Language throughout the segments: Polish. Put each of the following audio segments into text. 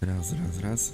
Raz, raz, raz.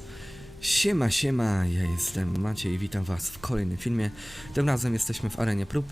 Siema, siema, ja jestem Maciej i witam was w kolejnym filmie. Tym razem jesteśmy w arenie prób.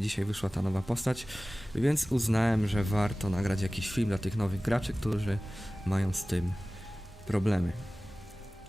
Dzisiaj wyszła ta nowa postać, więc uznałem, że warto nagrać jakiś film dla tych nowych graczy, którzy mają z tym problemy.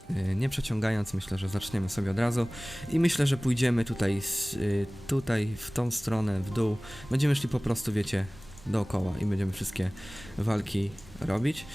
Y, Nie przeciągając, myślę, że zaczniemy sobie od razu i myślę, że pójdziemy tutaj, y, tutaj w tą stronę, w dół. Będziemy szli po prostu, wiecie, dookoła i będziemy wszystkie walki robić.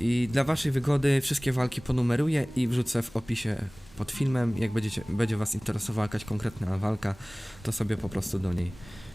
I dla waszej wygody wszystkie walki ponumeruję i wrzucę w opisie pod filmem. Jak będziecie, będzie was interesowała jakaś konkretna walka, to sobie po prostu do niej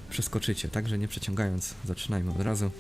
przeskoczycie. Także nie przeciągając, zaczynajmy od razu.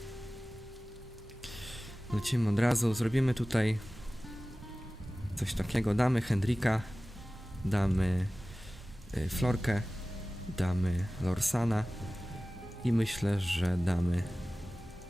Lecimy od razu. Zrobimy tutaj coś takiego. Damy Hendrika, damy y, Florkę, damy Lorsana i myślę, że damy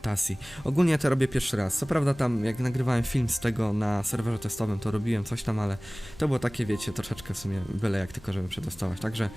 Tasi. Ogólnie ja to robię pierwszy raz. Co prawda tam jak nagrywałem film z tego na serwerze testowym, to robiłem coś tam, ale to było takie, wiecie, troszeczkę w sumie byle jak tylko, żeby przetestować. Także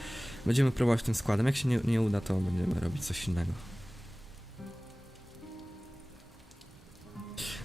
będziemy próbować tym składem. Jak się nie, nie uda, to będziemy robić coś innego.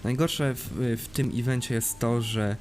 Najgorsze w, w tym evencie jest to, że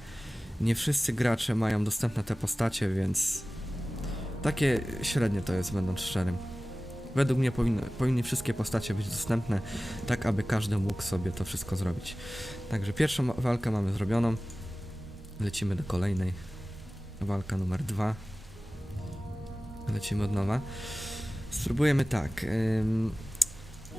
nie wszyscy gracze mają dostępne te postacie, więc takie średnie to jest, będąc szczerym. Według mnie powinny, powinny wszystkie postacie być dostępne, tak aby każdy mógł sobie to wszystko zrobić. Także pierwszą walkę mamy zrobioną. Lecimy do kolejnej. Walka numer dwa. Lecimy od nowa. Spróbujemy tak. ym,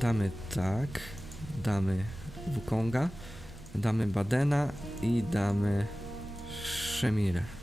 damy tak. Damy Wukonga. Damy Badena i damy Shemirę.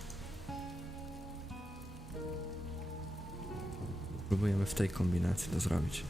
Próbujemy w tej kombinacji to zrobić.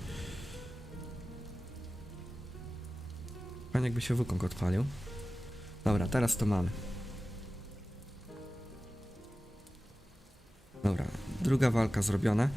Fajnie jakby się Wukong odpalił. Dobra, teraz to mamy. Dobra, druga walka zrobiona.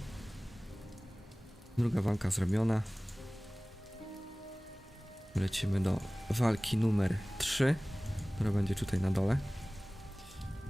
Druga walka zrobiona. Lecimy do walki numer 3, która będzie tutaj na dole.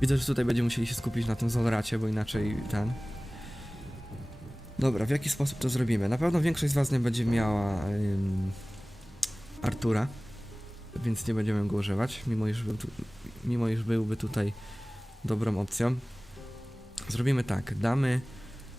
Widzę, że tutaj będziemy musieli się skupić na tym Zolracie, bo inaczej ten Dobra, w jaki sposób to zrobimy? Na pewno większość z Was nie będzie miała Artura, więc nie będziemy go używać, mimo iż, był tu, mimo iż byłby tutaj dobrą opcją. Zrobimy tak, damy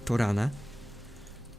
Torana,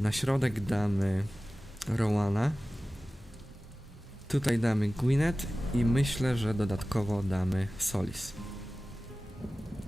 na środek damy Rowana, tutaj damy Gwyneth i myślę, że dodatkowo damy Solis.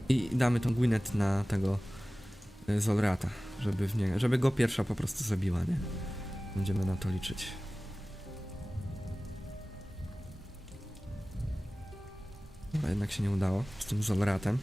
I damy tą Gwyneth na tego y, Zolrata żeby w nie, żeby go pierwsza po prostu zabiła, nie? Będziemy na to liczyć. Dobra, jednak się nie udało z tym Zolratem.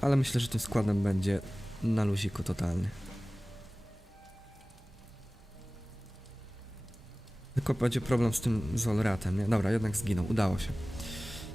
Ale myślę, że tym składem będzie na luziku totalny. Tylko będzie problem z tym Zolratem, nie? Dobra, jednak zginął, udało się.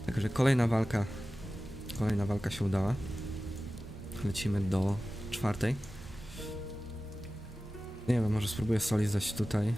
Także kolejna walka, kolejna walka się udała. Lecimy do czwartej. Nie wiem, może spróbuję soli zaś tutaj.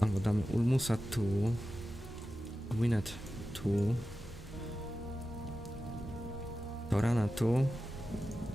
Albo damy Ulmusa tu. Winnet tu. Torana tu.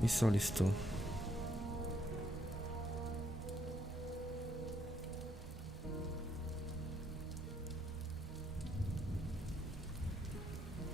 I Solis tu.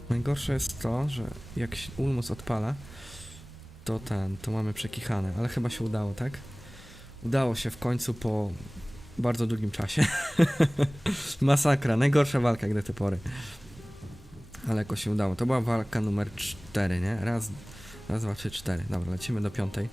Najgorsze jest to, że jak się Ulmus odpala, to ten, to mamy przekichane, ale chyba się udało, tak? Udało się w końcu po bardzo długim czasie. Masakra, najgorsza walka do tej pory. Ale jakoś się udało. To była walka numer 4, nie? Raz, raz, dwa, trzy, cztery. Dobra, lecimy do piątej.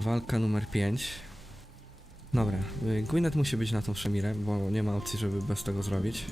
Walka numer 5. Dobra, y, Gwyneth musi być na tą Szemirę, bo nie ma opcji, żeby bez tego zrobić.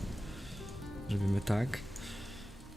Zrobimy tak.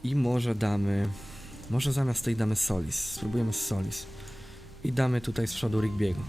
I może damy... Może zamiast tej damy Solis. Spróbujemy Solis. I damy tutaj z przodu Rigbiego.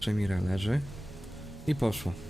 Przemira leży. I poszło.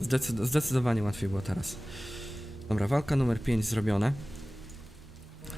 Zdecyd zdecydowanie łatwiej było teraz. Dobra, walka numer 5 zrobione.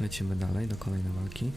Lecimy dalej do kolejnej walki.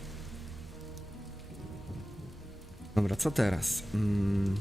Dobra, co teraz? Mm,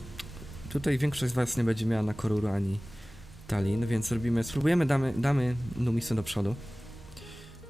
tutaj większość z Was nie będzie miała na Koruru ani Talin, więc robimy, spróbujemy, damy, damy Numisy do przodu.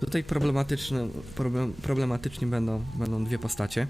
Tutaj problematyczne, problem, problematycznie będą, będą dwie postacie.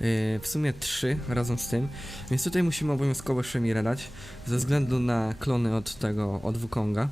Yy, w sumie trzy razem z tym, więc tutaj musimy obowiązkowo Shemirę dać, ze względu na klony od tego, od Wukonga.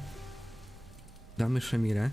Damy Shemirę.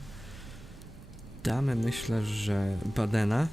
Damy myślę, że Badena.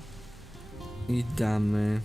I damy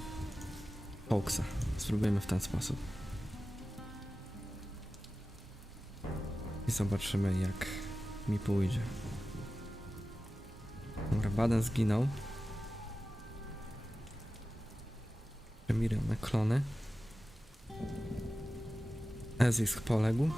Foxa. Spróbujemy w ten sposób. I zobaczymy jak mi pójdzie. Dobra, Baden zginął. Emirion na klony. Ezisk poległ.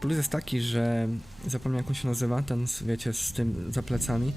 Plus jest taki, że zapomniałem jak on się nazywa, ten wiecie z tym za plecami.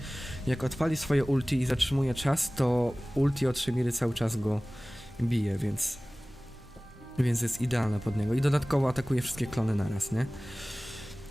Jak odpali swoje ulti i zatrzymuje czas, to ulti od Shemiry cały czas go bije, więc więc jest idealne pod niego. I dodatkowo atakuje wszystkie klony naraz, nie?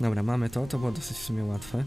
Dobra, mamy to, to było dosyć w sumie łatwe.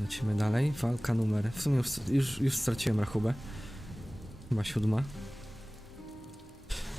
Lecimy dalej. Walka numer. W sumie już, już, już straciłem rachubę. Chyba siódma.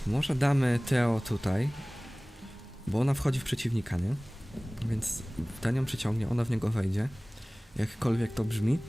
Może damy Teo tutaj, bo ona wchodzi w przeciwnika, nie? Więc ten ją przyciągnie, ona w niego wejdzie. Jakkolwiek to brzmi.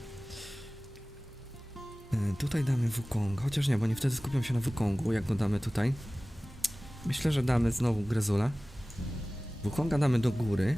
E, Tutaj damy Wukong, chociaż nie, bo nie wtedy skupiam się na Wukongu, jak go damy tutaj. Myślę, że damy znowu Grezula. Wukonga damy do góry.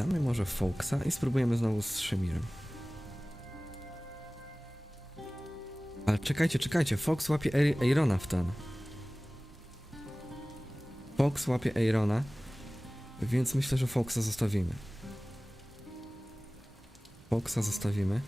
Damy może Foxa i spróbujemy znowu z Shemirem. Ale czekajcie, czekajcie, Fox łapie Eirona w ten. Fox łapie Eirona, więc myślę, że Foxa zostawimy. Foxa zostawimy.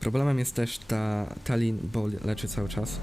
Problemem jest też ta Talin, bo leczy cały czas.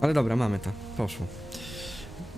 Ale dobra, mamy to. Poszło.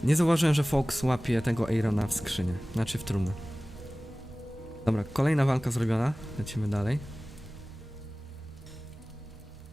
Nie zauważyłem, że Fox łapie tego Airona w skrzynię. Znaczy w trumnę. Dobra, kolejna walka zrobiona. Lecimy dalej.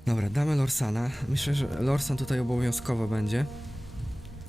Dobra, damy Lorsana. Myślę, że Lorsan tutaj obowiązkowo będzie.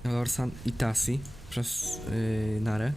Lorsan i Tassi przez yy, Narę.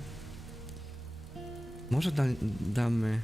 Może da, damy...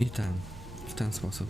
I ten, w ten sposób.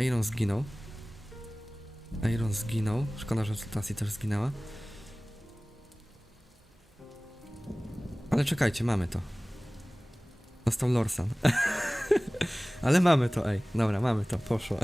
Iron zginął. Iron zginął. Szkoda, że Tassi też zginęła. Ale czekajcie, mamy to. Został Lorsan. ale mamy to, ej. Dobra, mamy to, poszło.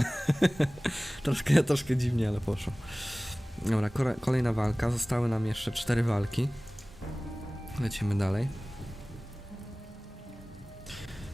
troszkę, troszkę dziwnie, ale poszło. Dobra, kolejna walka. Zostały nam jeszcze cztery walki. Lecimy dalej.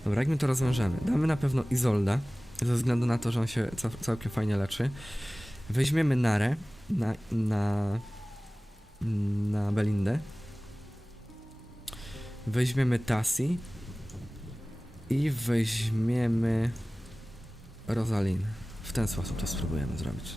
Dobra, jak my to rozwiążemy? Damy na pewno Izolda, ze względu na to, że on się ca- całkiem fajnie leczy. Weźmiemy Narę na, na, na Belindę. Weźmiemy Tassi i weźmiemy Rosalin. W ten sposób to spróbujemy zrobić.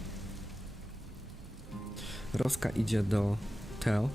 Roska idzie do Teo.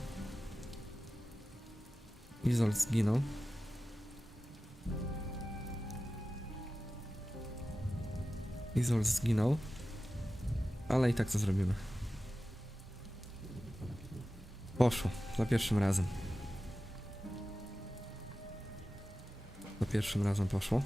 Izol zginął. Izol zginął. Ale i tak co zrobimy. Poszło. Za pierwszym razem. Za pierwszym razem poszło.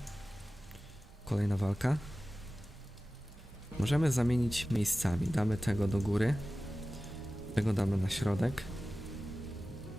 Kolejna walka. Możemy zamienić miejscami. Damy tego do góry. Tego damy na środek.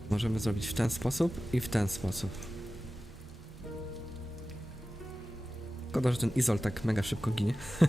Możemy zrobić w ten sposób i w ten sposób. Szkoda, że ten Izol tak mega szybko ginie.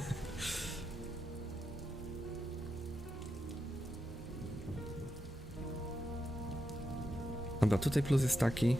Dobra, tutaj plus jest taki.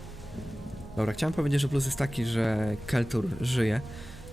Dobra, chciałem powiedzieć, że plus jest taki, że Keltur żyje.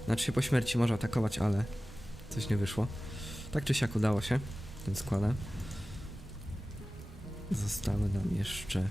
Znaczy się po śmierci może atakować, ale coś nie wyszło. Tak czy siak udało się tym składem. Zostały nam jeszcze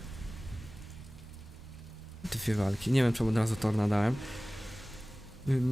dwie walki. Nie wiem, czemu od razu Torna dałem.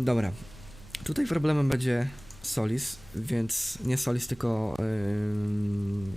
Dobra. Tutaj problemem będzie Solis, więc nie Solis, tylko... ym,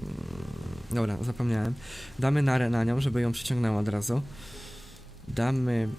Dobra, zapomniałem. Damy narę na nią, żeby ją przyciągnęła od razu. Damy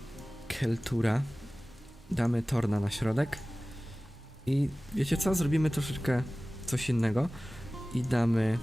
Keltura. Damy Torna na środek. I wiecie co? Zrobimy troszeczkę coś innego. I damy...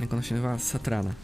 Jak ona się nazywa? Satrana.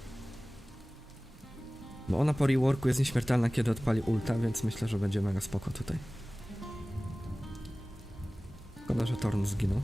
Bo ona po reworku jest nieśmiertelna, kiedy odpali ulta, więc myślę, że będzie mega spoko tutaj. Szkoda, że Torn zginął.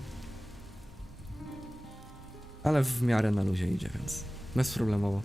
Ale w miarę na luzie idzie, więc bezproblemowo.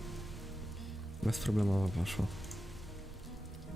Bezproblemowo poszło.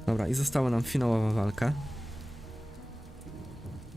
Dobra, i została nam finałowa walka.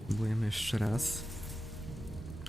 Próbujemy jeszcze raz.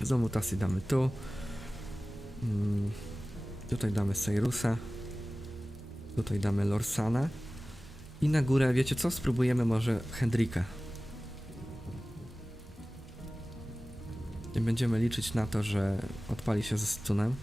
Znowu Tassi damy tu. Mm, tutaj damy Seirusa. Tutaj damy Lorsana. I na górę, wiecie co? Spróbujemy może Hendrika. Nie będziemy liczyć na to, że odpali się ze stunem.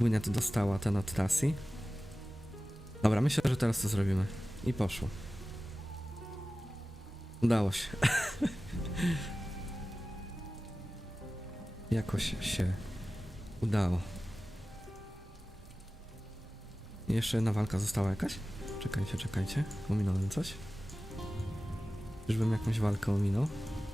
Gwyneth dostała ten od Tassi. Dobra, myślę, że teraz to zrobimy. I poszło. Udało się. Jakoś się udało. Jeszcze jedna walka została jakaś? Czekajcie, czekajcie. Ominąłem coś. Czyżbym jakąś walkę ominął?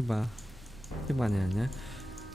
Chyba... Chyba nie, nie?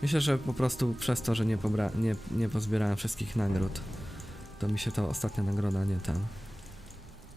Myślę, że po prostu przez to, że nie, pobra nie, nie pozbierałem wszystkich nagród, to mi się ta ostatnia nagroda nie tam.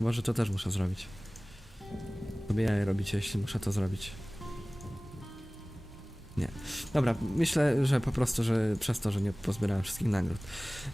Może to też muszę zrobić. Sobie jaje robicie, jeśli muszę to zrobić. Nie. Dobra, myślę, że po prostu, że przez to, że nie pozbierałem wszystkich nagród.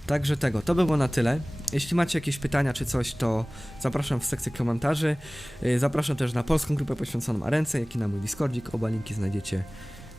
Także tego, to by było na tyle. Jeśli macie jakieś pytania czy coś, to zapraszam w sekcję komentarzy. Yy, Zapraszam też na polską grupę poświęconą Arence, jak i na mój Discordzik. Oba linki znajdziecie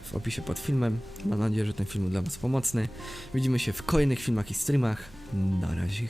w opisie pod filmem. Mam nadzieję, że ten film był dla Was pomocny. Widzimy się w kolejnych filmach i streamach. Na razie.